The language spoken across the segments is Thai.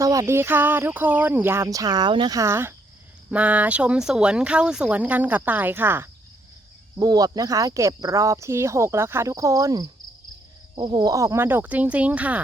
สวัสดีค่ะทุกคนยามเช้านะคะ มาชมสวนเข้าสวนกันกับต่ายค่ะ บวบนะคะ เก็บรอบที่6แล้วค่ะทุกคน โอ้โห ออกมาดกจริง ๆ ค่ะ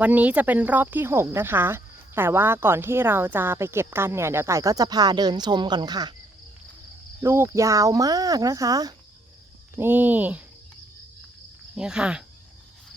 วันนี้จะเป็นรอบที่6นะคะ แต่ว่าก่อนที่เราจะไปเก็บกันเนี่ยเดี๋ยวต่ายก็จะพาเดินชมก่อนค่ะ ลูกยาวมากนะคะ นี่ เนี่ยค่ะ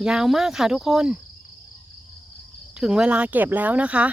ยาวมากค่ะทุกคน ถึงเวลาเก็บแล้วนะคะ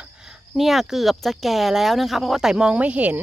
เนี่ยเกือบจะแก่แล้วนะคะ เพราะว่าแต่มองไม่เห็น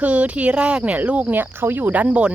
คือทีแรกเนี่ยลูกเนี่ยเขาอยู่ด้านบน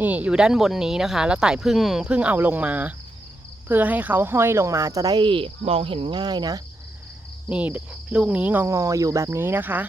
นี่อยู่ด้านบนนี้นะคะ แล้วไต่พึ่งพึ่งเอาลงมา เพื่อให้เขาห้อยลงมาจะได้มองเห็นง่ายนะ นี่ลูกนี้งองอๆอยู่แบบนี้นะคะ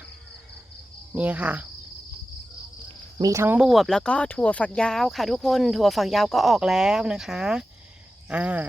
นี่ค่ะ มีทั้งบวบแล้วก็ถั่วฝักยาวค่ะทุกคนถั่วฝักยาวก็ออกแล้วนะคะ อ่า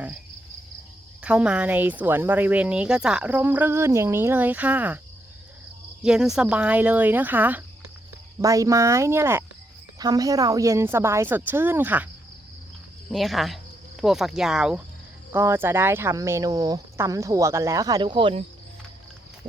เข้ามาในสวนบริเวณนี้ก็จะร่มรื่นอย่างนี้เลยค่ะ เย็นสบายเลยนะคะ ใบไม้เนี่ยแหละทำให้เราเย็นสบายสดชื่นค่ะ นี่ค่ะ ถั่วฝักยาว ก็จะได้ทำเมนูตำถั่วกันแล้วค่ะทุกคน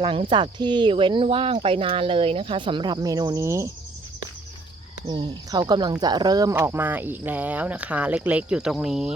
หลังจากที่เว้นว่างไปนานเลยนะคะสำหรับเมนูนี้นี่เขากำลังจะเริ่มออกมาอีกแล้วนะคะ เล็กๆอยู่ตรงนี้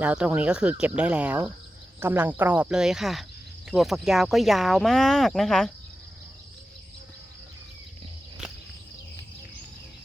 แล้วตรงนี้ก็คือเก็บได้แล้ว กำลังกรอบเลยค่ะ ถั่วฝักยาวก็ยาวมากนะคะ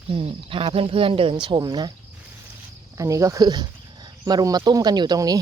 อืมพาเพื่อนๆเดินชมนะ อันนี้ก็คือมารุมมาตุ้มกันอยู่ตรงนี้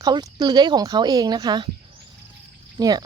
เขาเลื้อยของเขาเองนะคะ เนี่ย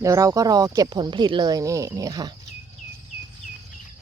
เดี๋ยวเราก็รอเก็บผลผลิตเลยนี่นี่ค่ะ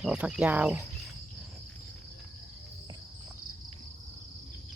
ถั่วฝักยาว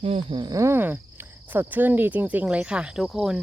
อือหือ สดชื่นดีจริง ๆ เลยค่ะ ทุกคน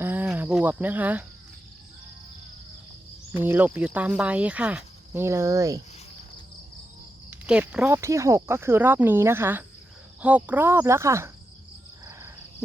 อ่าบวบนะคะ มีหลบอยู่ตามใบค่ะ นี่เลย เก็บรอบที่หกก็คือรอบนี้นะคะหกรอบแล้วค่ะ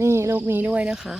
นี่ลูกนี้ด้วยนะคะ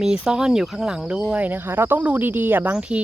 มีซ่อนอยู่ข้างหลังด้วยนะคะ เราต้องดูดีๆอะบางที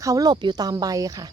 เขาหลบอยู่ตามใบค่ะ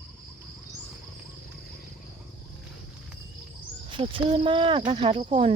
สดชื่นมากนะคะทุกคน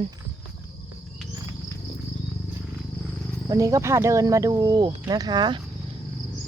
วันนี้ก็พาเดินมาดูนะคะ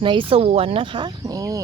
ในสวนนะคะ นี่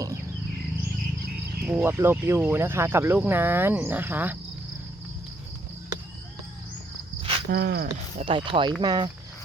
บวบหลบอยู่นะคะ กับลูกนั้นนะคะอ่าเดี๋ยวต่อยถอยมา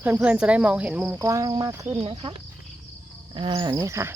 เพื่อนๆจะได้มองเห็นมุมกว้างมากขึ้นนะคะอ่านี่ค่ะ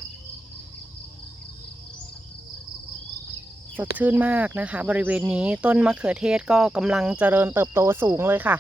สดชื่นมากนะคะ บริเวณนี้ต้นมะเขือเทศก็กำลังเจริญเติบโตสูงเลยค่ะ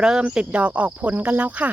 เริ่มติดดอกออกผลกันแล้วค่ะ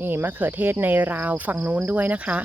นี่มะเขือเทศในราวฝั่งนู้นด้วยนะคะ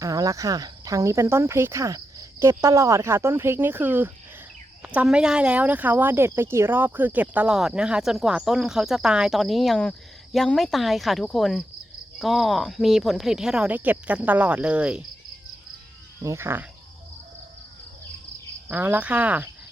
เอาละค่ะ ทางนี้เป็นต้นพริกค่ะ เก็บตลอดค่ะ ต้นพริกนี่คือจำไม่ได้แล้วนะคะ ว่าเด็ดไปกี่รอบคือเก็บตลอดนะคะ จนกว่าต้นเขาจะตายตอนนี้ยังยังไม่ตายค่ะทุกคน ก็มีผลผลิตให้เราได้เก็บกันตลอดเลย นี่ค่ะ เอาละค่ะ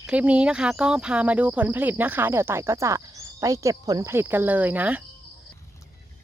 คลิปนี้นะคะก็พามาดูผลผลิตนะคะ เดี๋ยวต่ายก็จะไปเก็บผลผลิตกันเลยนะ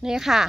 นี่ค่ะ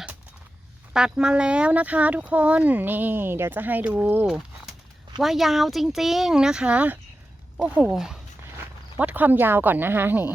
ตัดมาแล้วนะคะทุกคนนี่ เดี๋ยวจะให้ดู ว่ายาวจริงๆนะคะ โอ้โหวัดความยาวก่อนนะคะนี่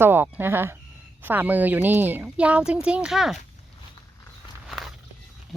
ศอกนะคะ ฝ่ามืออยู่นี่ ยาวจริง ๆ ค่ะ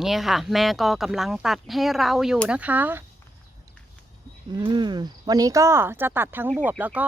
นี่ค่ะ แม่ก็กำลังตัดให้เราอยู่นะคะอืมวันนี้ก็จะตัดทั้งบวบแล้วก็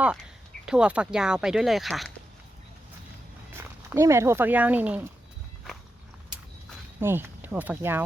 ถั่วฝักยาวไปด้วยเลยค่ะ นี่แม่ถั่วฝักยาวนี่นี่ นี่ถั่วฝักยาว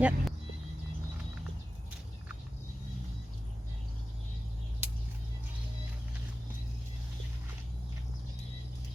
เนี่ย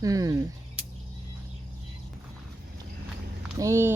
อืม นี่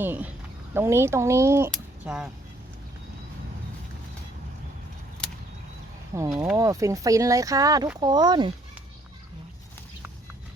ตรงนี้ตรงนี้ ใช่โอ้ฟินฟินๆเลยค่ะทุกคน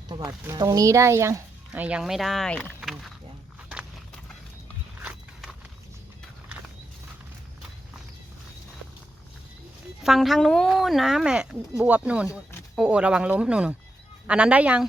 ตวัดมาตรงนี้ได้ยังอะยังไม่ได้ อืมยัง ฝั่งทางนู้นนะแม่บวบนู่น โอ้โอระวังล้มนู่นนู่นอันนั้นได้ยัง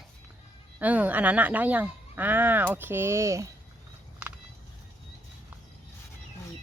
เออ อันนั้นอะได้ยัง อ่า โอเค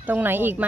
ตรงไหนอีกไหม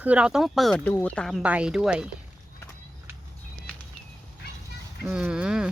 คือเราต้องเปิดดูตามใบด้วย อืม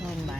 ต้นใบ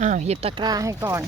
อ้าวหยิบตะกร้าให้ก่อน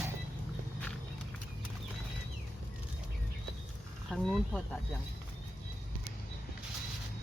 ทางนู้นพอตัดยัง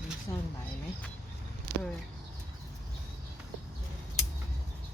มีซ่อนไหมไหมเออ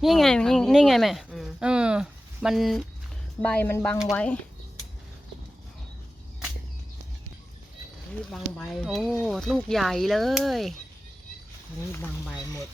นี่ไงอ๋อนี่ทางนี้นี่ไงแม่อืมเออ มันใบมันบังไว้ นี่บางใบโอ้ ลูกใหญ่เลย นี่บางใบหมด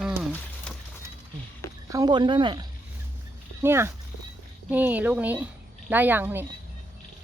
อืม ข้างบนด้วยแม่ เนี่ย นี่ลูกนี้ ได้ยังนี่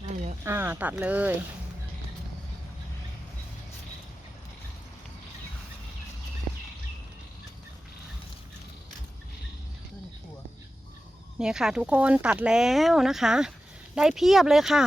ได้แล้ว อ่า ตัดเลยต้นถั่วเนี่ยค่ะ ทุกคนตัดแล้วนะคะ ได้เพียบเลยค่ะ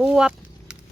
บวบ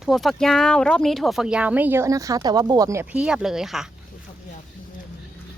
ถั่วฝักยาว รอบนี้ถั่วฝักยาวไม่เยอะนะคะ แต่ว่าบวบเนี่ยเพียบเลยค่ะที่พักยาเพิ่งเริ่ม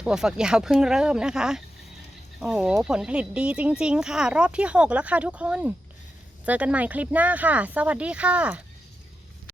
ถั่วฝักยาวเพิ่งเริ่มนะคะ โอ้โห ผลผลิตดีจริง ๆ ค่ะ รอบที่ 6 แล้วค่ะทุกคน เจอกันใหม่คลิปหน้าค่ะ สวัสดีค่ะ